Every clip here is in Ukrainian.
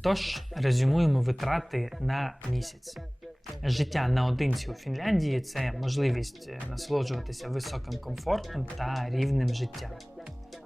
Тож резюмуємо витрати на місяць. Життя наодинці у Фінляндії це можливість е, насолоджуватися високим комфортом та рівнем життя.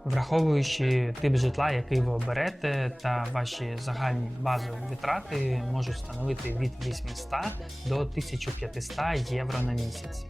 Враховуючи тип житла, який ви оберете, та ваші загальні базові витрати можуть становити від 800 до 1500 євро на місяць.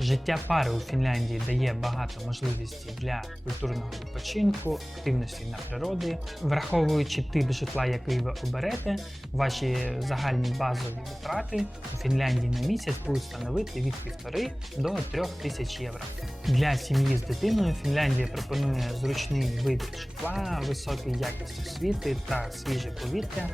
Життя пари у Фінляндії дає багато можливостей для культурного відпочинку, активності на природі. Враховуючи тип житла, який ви оберете, ваші загальні базові витрати у Фінляндії на місяць будуть становити від 1,5 до 3 тисяч євро. Для сім'ї з дитиною Фінляндія пропонує зручний вибір житла, високій якість освіти та свіже повітря,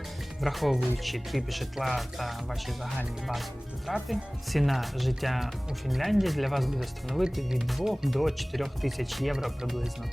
враховуючи тип житла та ваші загальні базові витрати. Ціна життя у Фінляндії для вас буде становити від 2 до 4 тисяч євро приблизно.